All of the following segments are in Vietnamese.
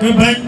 tu bany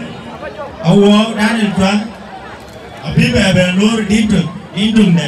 awo dani twa abi bebe lor ditu ditu ne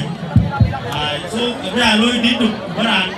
ai so abi aloi ditu baran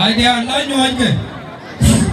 ai dia la nyonge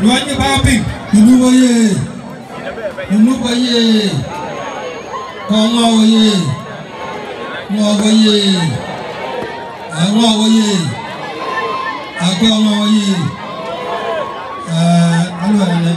nyonge bapi inu boye inu boye kongo boye ngo boye ngo boye akongo boye eh alwa ne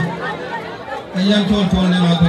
ane. Ayam tol tol ne ma ko.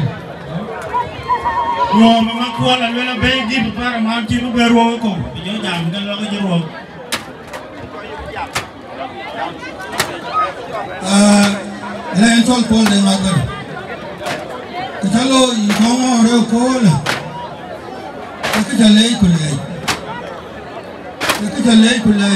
Ngô mà mắc cua là lên là bé đi một phát là mang chim nó về ruộng cổ thì nhớ giảm cái nó cái ruộng Ah, ayam tol tol ne ma ko. Kitalo i kongo ro ko la. Kitale ko le. Kitale ko le.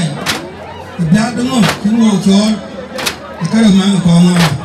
Biar dengo kingo chol. Kitalo mang kongo. Kongo mang lu ko. cái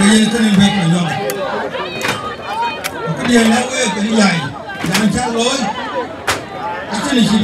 cái con nhìn ra cái mấy con nhìn mà มัน cái này cái này cái này biết là nhau cái điều này cái cái này làm sao lối cái này chỉ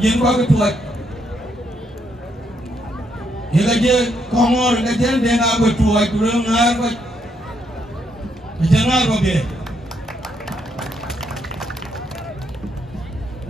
Ijin ko ke tuat Ika je kongor ka jen de nga ko tuat kuro ngar ko Ijin ngar ko be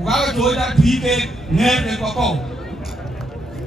Uga ka tuat da tui ke ngar de pakau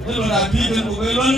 Ilo da tui ke ko belon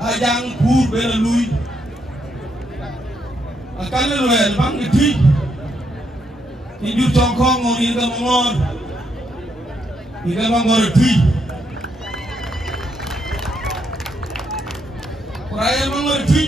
Ajang pur bela lui. Akan lo el bang ke tui Injur congkong ngong inga mongor ìfẹ́ bá ń gbọ́ rẹ̀ tùyì. Kùráyé bá ń gbọ́ rẹ̀ tùyì.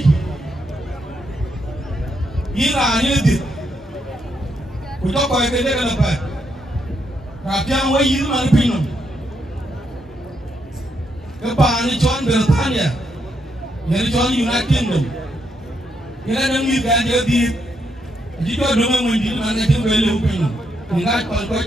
Yìí là á yé dè. Kùjọ́kọ̀ ẹ̀kẹ́ dẹ́gẹ̀ lọ́pẹ́. Ràbíà wọ́n yìí mà ń pinnu. Ẹ̀bà ni John Bẹ̀rẹ̀tánìà. Yẹ̀rì John United Kingdom. Yẹ̀rẹ̀ dẹ́mu yìí bẹ́ẹ̀ dẹ́ bí. Ìdíjọ́ dọ́mọ̀ ẹ̀wọ̀n ìdílé màá ń gẹ́gẹ́ bẹ́ẹ̀ lé òpin. Nǹkan kan kọ́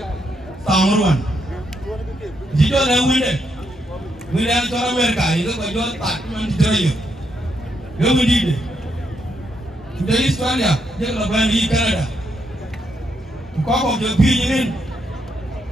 sàmúrò wọn. Jito na winde winde an to america yi ko jo tat man ti trayo yo. Mo ndi de de australia, je la ban yi canada. Ko ko jo pi ni nin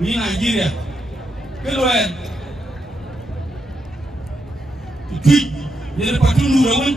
ni nigeria. Ke lo en ti ye patu nu rawon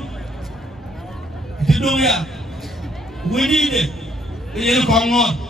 ti dong ya. Wini de yen kongo kuraya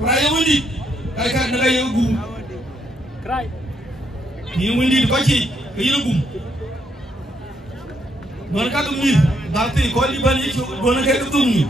wini kai ka daga yen gum krai ni wini ko ci ka yen gum don ka dum ni dalti ko li ban yi don ka dum ni.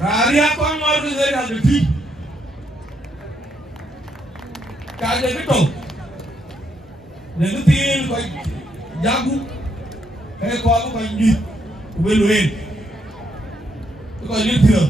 Rariya kongo de zai da fi ka da to ne nu tin ko jagu. E ko ni tiro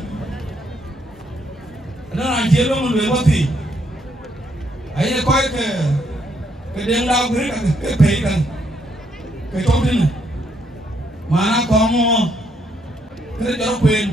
na na jelo mo le wati ai ne ko ke ke den la gre ka ke pe ka ke to tin mana ko mo ke jo pen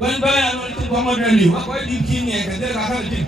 ban ba ya no tin ko mo de ni wa ko di kin ne ke de ka ka tin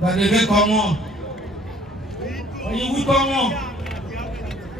ba de ke ko mo Ayi wi ko mo.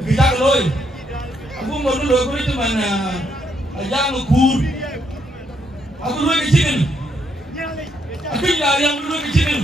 Kita loy. Aku mo lo ko ni man ajang kur aku lu ke chicken aku ya yang lu ke chicken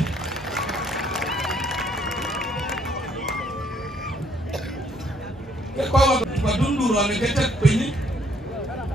ke ko ba dundu ro ne ke tek pini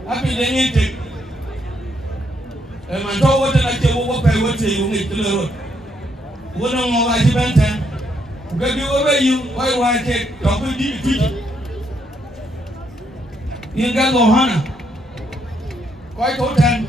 api de ni tek e man to wote na ke wo pe wote yu ngi tlero wono mo wa ji benten ga bi wo be yu wai wa ke to ku di tuji yin ga go hana koi to tan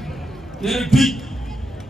yin tuji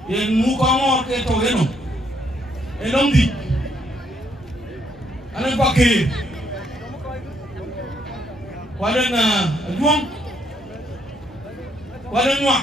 yin mu ko mo ke to yeno e lom di anan pa ke wala na duang wala nwa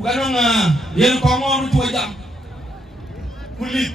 ukano nga yen ko ngor tu jam kulit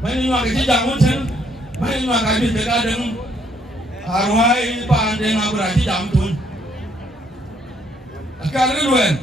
mani nwa ke jam wonten mani nwa ka bi ga dem arwai pa ande nga bra ji jam tun akal ri wen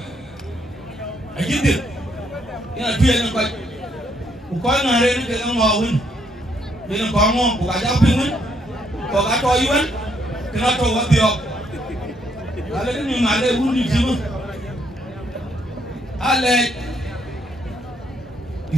ina tuye na ko ko na re ni ke ngwa won yen ko ngo ko ga ja pin ko ga to yuen kena to wa biok ale ni ma le wundi jimu ale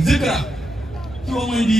zikra ki wo mun di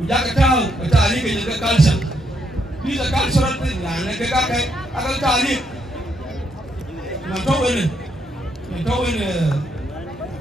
ujaga taw tari ke jaga culture ni da cultural thing na ne ke ka kai akal tari na to wene na to wene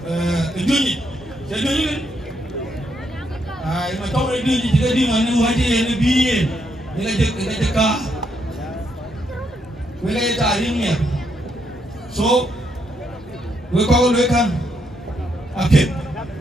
eh junyi je junyi ai ma to wene junyi je di man ni waje ne biye ne ga je ne ka wele ta rimia so we ko le kan ake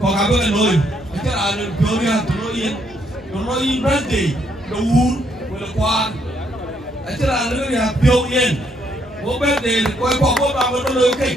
ko ga be loy ake ra le gloria to lo yin to lo yin birthday do wur wele kwan ake ra le ya pyo yin wo birthday ko ko ko ba mo lo ke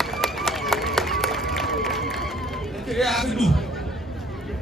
ake ya du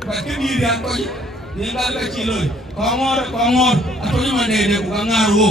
ba ke ni ya ko ni ga le chi lo ko ngor ko ngor ato ni ma de de ko ngaro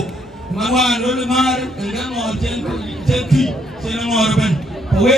mangwan lolu mar enga ngor chen chen tui chen ngor ben we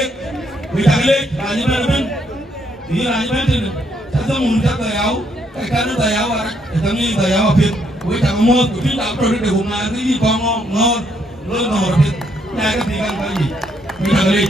we tagle rani ben ben ni rani ben tin ta ta mun ta ka yau ka ka na ta yau ara ta mi ta yau phiền we ta mo ku tin ta pro de ko ngar ni ko ngor ngor lolu ngor pe ya ka ti kan ka ni we tagle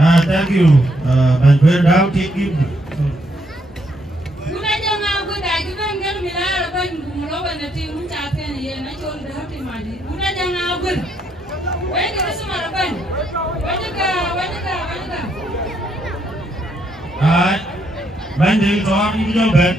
Ah, thank you. Uh, man, we're now taking. Kuna jama ko da ki ban gar mi lara ban gum ro wa na ti mun ta fe ne na chon da hati ma di. Kuna jama gur. Wai ga rasu mara ban. Wani ka wani ka wani ka. Ah, man, they talk in your bed.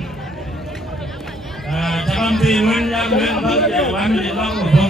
Chalam ti wen ya wen ba ya wan ni ba ko ba.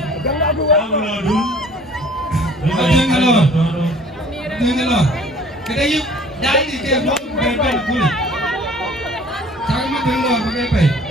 Ang lo du. Ngelo. Kita yuk dari di ke blok bebel kul. Sang ma bengo ba ke pai.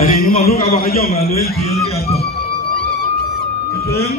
Ari ma lu ka ba jo ma lu ki ni ka to kitem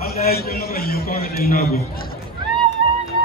ala ya na yu ko ga den na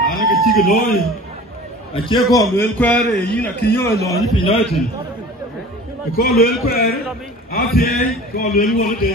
ana ke ti lo a ke ko lu kware yi na ki yo lo ni pi ko lu kware a fi ko lu wo de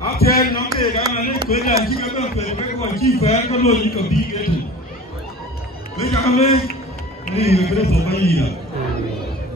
a fi no ke ga na ni ko da ji ga ba pe ko ji fa ko lo ni ko bi ke tin ka me ni me ba yi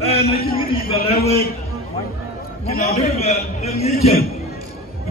em na ki ni ba na we ki nào biết ba em nghĩ je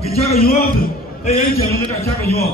ki chắc ga yo to eh ye je no ka cha ga yo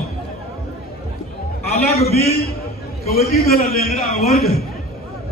ala ga bi ko we bi me la le na wa ga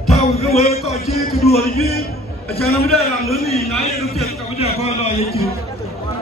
ta wu ga we ko ji ku du wa ji a cha na mu da ran ni na ye ru te ka mu da ko la ye ki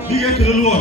bi ga ke lo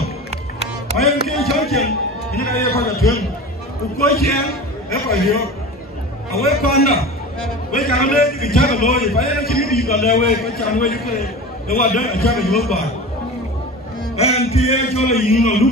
ayen ke cha ke ni phải ye ko ga tuen ku ko phải e ko yo awe ko na we ka lên thì cha ga lo ye ba đi ki đây ga phải we ko những cái đúng de đấy là cha là nhớ ba em thì em cho là yin là lúc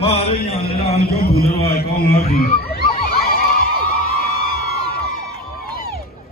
mà đây nhà này là an cho bu ne wa ko na bi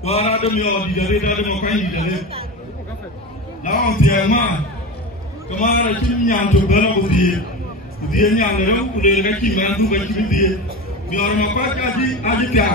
wa na de mi o di de de mo kan di de la on ti e ma mà. Kin nyan to bana ko di di nyan ne ro nhàn de ga ki ma du ga ki di mi or kwa ka di a di pya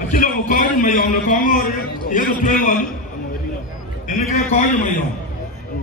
a. Ki lo ko ni ma yo na ko mo ye ko to wa ene ka ko ni ma yo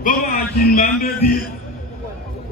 go ma kin ma be di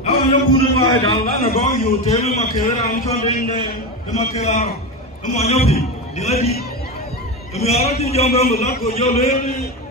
awa yo ku de wa da la na go yo te ma ke ra an cho de ne ma ke ra ma yo di di la di mi ara ti jo me mo la ko yo le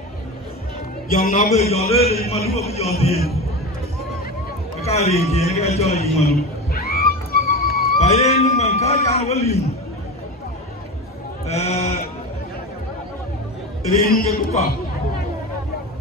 Dòng nó về dòng lên thì mà lúc mà dòng tiền Cái liền thì cái cho gì mà lúc Vậy cục quả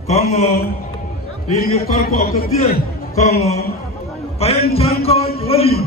Còn Liền cái con quả cực không Còn Vậy nên chân có chỉ có liền.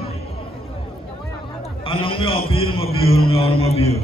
Anh ông mới ở phía mà biểu mà mà biểu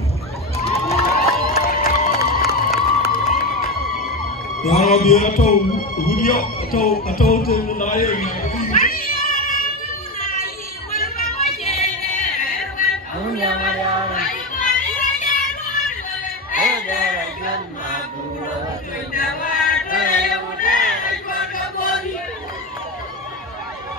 Wala bi atau wudio atau atau tu naya ni.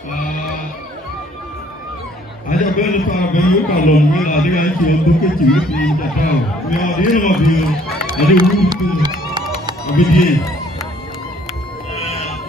Ada benda para benda kalau ni ada yang cuba buka cuba ni tak tahu. Ni ada yang lebih ada urut tu. Abi dia.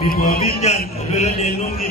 bị bỏ biết chân rồi lên đến luôn đi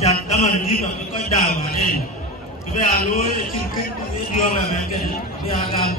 chặt đâm vào đi mà cái coi đào mà đây cái bây giờ lối chim kết cái đưa mà mẹ cái bây giờ cam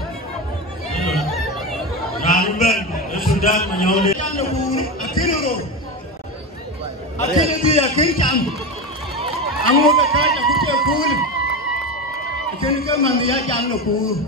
ra lúc bên nó sụt đất mà nhau đi Chang na buru akini ro. Akini bi akini chang. Ango ka ka ta kuche kuli. Akini ka man ya chang na buru.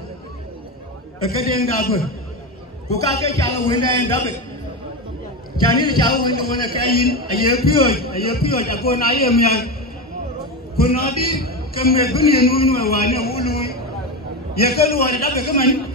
Akini nda bu. Ku ka ke chang wen na nda be. Chani ni chang wen wen ka yin aye piyo aye piyo ta ko na ye mian. Ku no di kam me buni nu nu wa ne ulu. Ye ka lu wa da be ka man.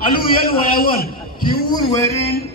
Alu ye lu wa ya won. Ki wur werin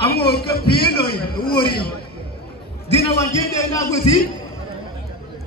amo ka pilo wori dina wajende na gusi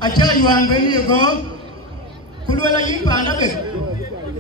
acha yuan beni kulwela yimpanda be.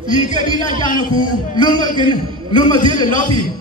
Yike dina jana ku lumba ken lumba zile lofi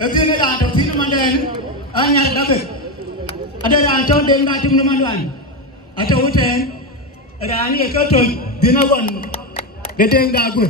e dina da to pino anya dabe be. Anto da to de nga tim no manwan uten rani e ani e ka dina won de de nga gu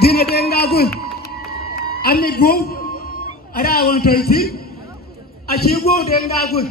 dina de nga gu ami gu ada won to isi a ci go de nga gun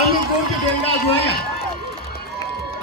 ami go ti de nga gun ya.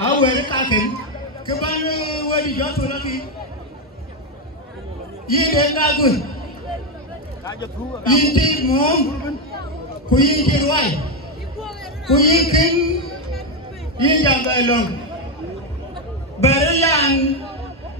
A wer ka ken ke ban wadi jo to la ki yi de nga gun yi ti mom. Ku yi ti wai. Ku yi kin yi jam ba long. Bere yan.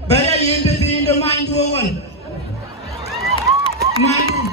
Bere yi ti ti de man do won mandu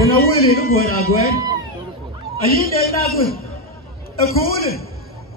no ke na gwe ni go da go ayin de da go e ku ne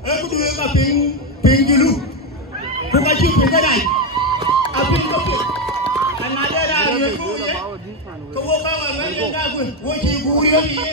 e ku du ka ping ping ju lu ku ka chu ping da dai a ping ko ping ana de da ye ku ye ko wo ka wa men da go wo chi ku yo ni ye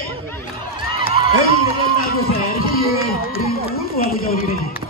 e du de da go sa e ye ri ku wa ku jo ni de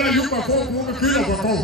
la yu pa ko ku ki lo pa ko.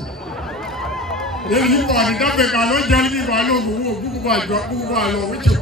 Ye ni pa ni da be ka lo jali ni ba lo wo ku ku ba jo ku ba lo wi chu.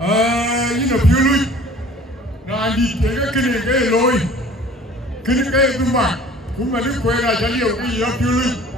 Ah, ni no piu lu. Na di te ga ki ne ga lo yi. Ki ni ga ku ma. Ku ma ni ko ra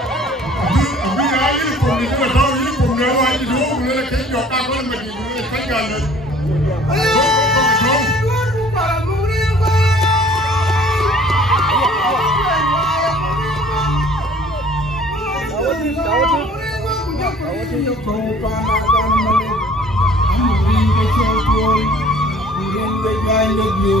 kind of you.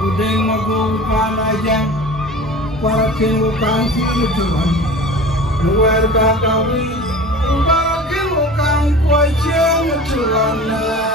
Kudeng eu panajang, para kilo kang kilo tuan. eu kakawin, bagil kang kuai cium tuan.